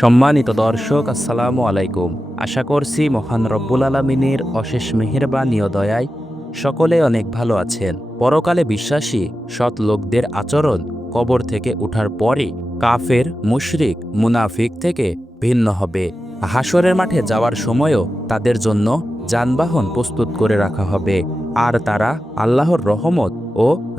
সম্মানিত দর্শক, আসসালামু আলাইকুম। আশা করছি মহান রব্বুল আলমিনের অশেষ মেহেরবানি ও দয়ায় সকলে অনেক ভালো আছেন। পরকালে বিশ্বাসী, সৎ লোকদের আচরণ কবর থেকে ওঠার পরে কাফের, মুশরিক, মুনাফিক থেকে ভিন্ন হবে। হাসরের মাঠে যাওয়ার সময়ও তাদের জন্য যানবাহন প্রস্তুত করে রাখা হবে। আর তারা আল্লাহর রহমত ও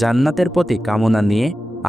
জান্নাতের প্রতি কামনা নিয়ে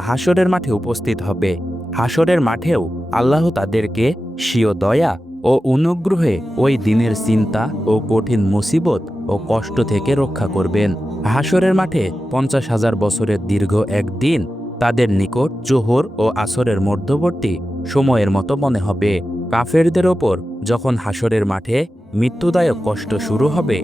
হাসরের মাঠে উপস্থিত হবে। হাসরের মাঠেও আল্লাহ তাদেরকে স্বীয় দয়া ও অনুগ্রহে ওই দিনের চিন্তা ও কঠিন মুসিবত ও কষ্ট থেকে রক্ষা করবেন। হাসরের মাঠে পঞ্চাশ হাজার বছরের দীর্ঘ একদিন তাদের নিকট জোহর ও আসরের মধ্যবর্তী সময়ের মতো মনে হবে। কাফেরদের ওপর যখন হাসরের মাঠে মৃত্যুদায়ক কষ্ট শুরু হবে,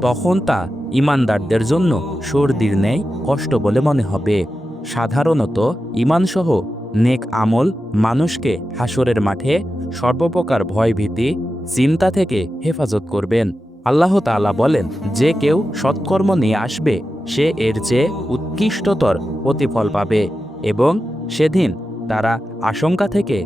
তখন তা ইমানদারদের জন্য সর্দির ন্যায় কষ্ট বলে মনে হবে। সাধারণত ইমানসহ নেক আমল মানুষকে হাসরের মাঠে সর্বপ্রকার ভয়ভীতি, চিন্তা থেকে হেফাজত করবেন। আল্লাহ তাআলা বলেন, যে কেউ সৎকর্ম নিয়ে আসবে, সে এর চেয়ে উৎকৃষ্টতর প্রতিফল পাবে এবং সেদিন তারা আশঙ্কা থেকে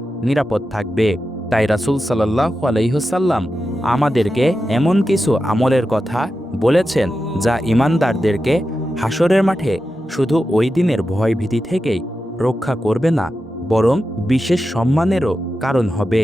নিরাপদ থাকবে। তাই রাসুল সাল্লাহ আলাইহসাল্লাম আমাদেরকে এমন কিছু আমলের কথা বলেছেন যা ইমানদারদেরকে হাসরের মাঠে শুধু ওই দিনের ভয়ভীতি থেকেই রক্ষা করবে না। বরং বিশেষ সম্মানেরও কারণ হবে।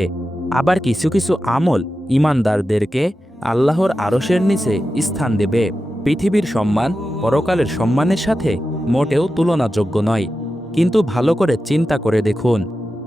আবার কিছু কিছু আমল ইমানদারদেরকে আল্লাহর আরশের নিচে স্থান দেবে। পৃথিবীর সম্মান পরকালের সম্মানের সাথে মোটেও তুলনাযোগ্য নয়। কিন্তু ভালো করে চিন্তা করে দেখুন,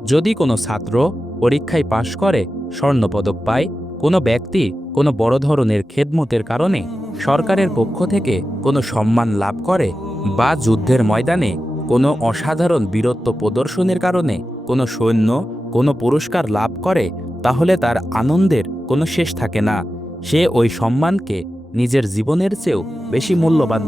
যদি কোনো ছাত্র পরীক্ষায় পাশ করে, স্বর্ণপদক পায়, কোনো ব্যক্তি কোনো বড় ধরনের খেদমতের কারণে সরকারের পক্ষ থেকে কোনো সম্মান লাভ করে বা যুদ্ধের ময়দানে কোনো অসাধারণ বীরত্ব প্রদর্শনের কারণে কোনো সৈন্য, কোনো পুরস্কার লাভ করে, তাহলে তার আনন্দের কোনো শেষ থাকে না। সে ওই সম্মানকে নিজের জীবনের চেয়েও বেশি মূল্যবান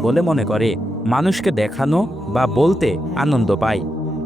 বলে মনে করে। মানুষকে দেখানো বা বলতে আনন্দ পায়।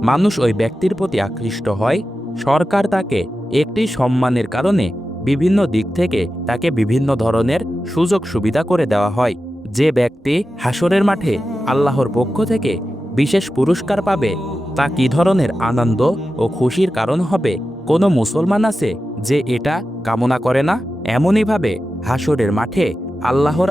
মানুষ ওই ব্যক্তির প্রতি আকৃষ্ট হয়। সরকার তাকে একটি সম্মানের কারণে বিভিন্ন দিক থেকে তাকে বিভিন্ন ধরনের সুযোগ সুবিধা করে দেওয়া হয়। যে ব্যক্তি হাসরের মাঠে আল্লাহর পক্ষ থেকে বিশেষ পুরস্কার পাবে, তা কী ধরনের আনন্দ ও খুশির কারণ হবে? কোনো মুসলমান আছে যে এটা কামনা করে না? এমনইভাবে হাসরের মাঠে আল্লাহর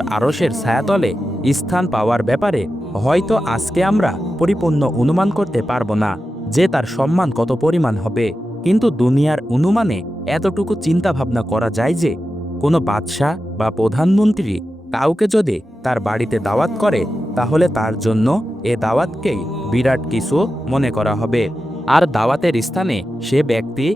আরশের ছায়াতলে স্থান পাওয়ার ব্যাপারে হয়তো আজকে আমরা পরিপূর্ণ অনুমান করতে পারব না যে তার সম্মান কত পরিমাণ হবে। কিন্তু দুনিয়ার অনুমানে এতটুকু চিন্তা ভাবনা করা যায় যে কোনো বাদশাহ বা প্রধানমন্ত্রী কাউকে যদি তার বাড়িতে দাওয়াত করে তাহলে তার জন্য এ দাওয়াতকেই বিরাট কিছু মনে করা হবে। আর দাওয়াতের স্থানে সে ব্যক্তি,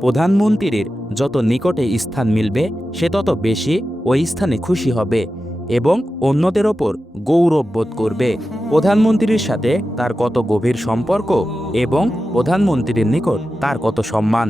প্রধানমন্ত্রীর যত নিকটে স্থান মিলবে, সে তত বেশি ওই স্থানে খুশি হবে এবং অন্যদের ওপর গৌরব বোধ করবে। প্রধানমন্ত্রীর সাথে তার কত গভীর সম্পর্ক এবং প্রধানমন্ত্রীর নিকট তার কত সম্মান।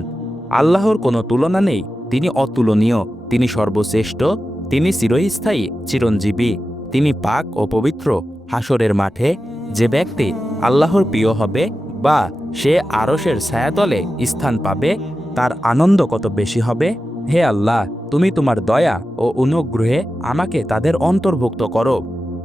আল্লাহর কোনো তুলনা নেই, তিনি অতুলনীয়, তিনি সর্বশ্রেষ্ঠ, তিনি চিরস্থায়ী, চিরঞ্জীবী, তিনি পাক ও পবিত্র হাসরের মাঠে যে ব্যক্তি আল্লাহর প্রিয় হবে বা সে আরসের ছায়াতলে স্থান পাবে, তার আনন্দ কত বেশি হবে? হে আল্লাহ, তুমি তোমার দয়া ও অনুগ্রহে আমাকে তাদের অন্তর্ভুক্ত করো।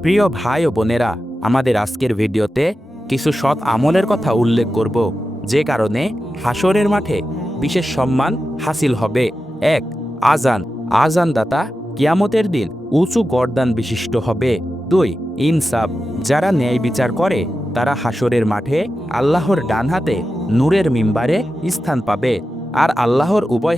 প্রিয় ভাই ও বোনেরা, আমাদের আজকের ভিডিওতে কিছু সৎ আমলের কথা উল্লেখ করব, যে কারণে হাসরের মাঠে বিশেষ সম্মান হাসিল হবে। এক আজান আজানদাতা কিয়ামতের দিন উঁচু গরদান বিশিষ্ট হবে। দুই ইনসাফ, যারা ন্যায় বিচার করে, তারা হাসরের মাঠে আল্লাহর ডান হাতে নূরের মিম্বারে স্থান পাবে, আর আল্লাহর উভয়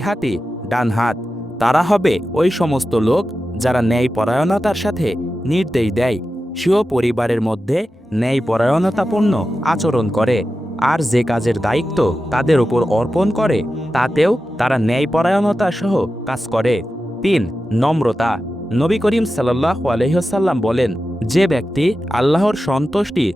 হাতে ডান হাত। তারা হবে ওই সমস্ত লোক যারা ন্যায় পরায়ণতার সাথে নির্দেশ দেয়। স্বীয় পরিবারের মধ্যে ন্যায় পরায়ণতাপূর্ণ আচরণ করে, আর যে কাজের দায়িত্ব তাদের উপর অর্পণ করে, তাতেও তারা ন্যায় পরায়ণতা সহ কাজ করে। তিন, নম্রতা। নবী করিম সাল্লাহ আলহ্লাম বলেন যে ব্যক্তি আল্লাহর সন্তুষ্টি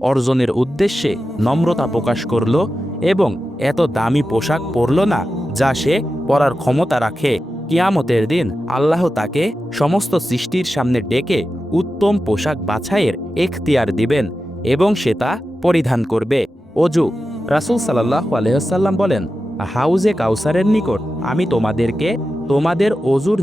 অর্জনের উদ্দেশ্যে নম্রতা প্রকাশ করল এবং এত দামি পোশাক পরল না যা সে পরার ক্ষমতা রাখে, কিয়ামতের দিন আল্লাহ তাকে সমস্ত সৃষ্টির সামনে ডেকে উত্তম পোশাক বাছাইয়ের এখতিয়ার দিবেন এবং সে তা পরিধান করবে। অজু, রাসুল সাল্লাহ আলহ্লাম বলেন, হাউজে কাউসারের নিকট আমি তোমাদেরকে তোমাদের অজুর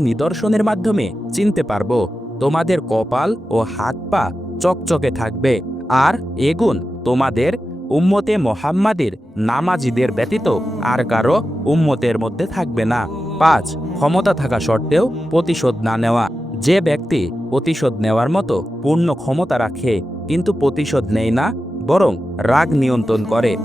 নিদর্শনের মাধ্যমে চিনতে পারব। তোমাদের কপাল ও হাত পা চকচকে থাকবে, আর এগুন তোমাদের উম্মতে মোহাম্মাদের নামাজিদের ব্যতীত আর কারও উম্মতের মধ্যে থাকবে না। পাঁচ, ক্ষমতা থাকা সত্ত্বেও প্রতিশোধ না নেওয়া। যে ব্যক্তি প্রতিশোধ নেওয়ার মতো পূর্ণ ক্ষমতা রাখে, কিন্তু প্রতিশোধ নেয় না, বরং রাগ নিয়ন্ত্রণ করে।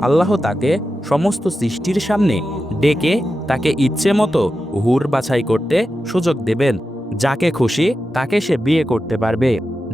আল্লাহ তাকে সমস্ত সৃষ্টির সামনে ডেকে তাকে ইচ্ছে মতো হুর বাছাই করতে সুযোগ দেবেন। যাকে খুশি তাকে সে বিয়ে করতে পারবে।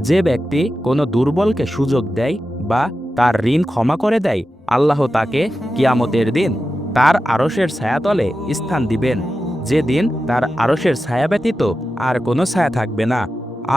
যে ব্যক্তি কোনো দুর্বলকে সুযোগ দেয় বা তার ঋণ ক্ষমা করে দেয়, আল্লাহ তাকে কিয়ামতের দিন তার আরসের ছায়াতলে স্থান দিবেন। যেদিন তার আরসের ছায়া ব্যতীত আর কোনো ছায়া থাকবে না।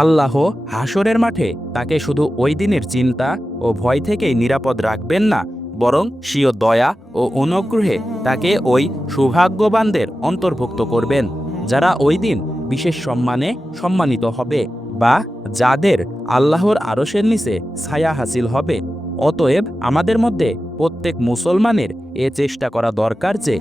আল্লাহ হাসরের মাঠে তাকে শুধু ওই দিনের চিন্তা ও ভয় থেকেই নিরাপদ রাখবেন না, বরং স্বীয় দয়া ও অনুগ্রহে তাকে ওই সৌভাগ্যবানদের অন্তর্ভুক্ত করবেন, যারা ওই দিন বিশেষ সম্মানে সম্মানিত হবে বা যাদের আল্লাহর আরশের নিচে ছায়া হাসিল হবে। অতএব আমাদের মধ্যে প্রত্যেক মুসলমানের এ চেষ্টা করা দরকার যে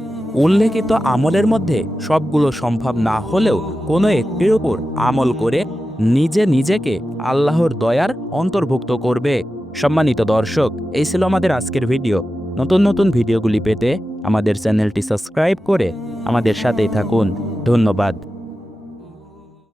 উল্লেখিত আমলের মধ্যে সবগুলো সম্ভব না হলেও কোনো একটির উপর আমল করে নিজে নিজেকে আল্লাহর দয়ার অন্তর্ভুক্ত করবে। সম্মানিত দর্শক, এই ছিল আমাদের আজকের ভিডিও। নতুন নতুন ভিডিওগুলি পেতে আমাদের চ্যানেলটি সাবস্ক্রাইব করে আমাদের সাথেই থাকুন। ধন্যবাদ।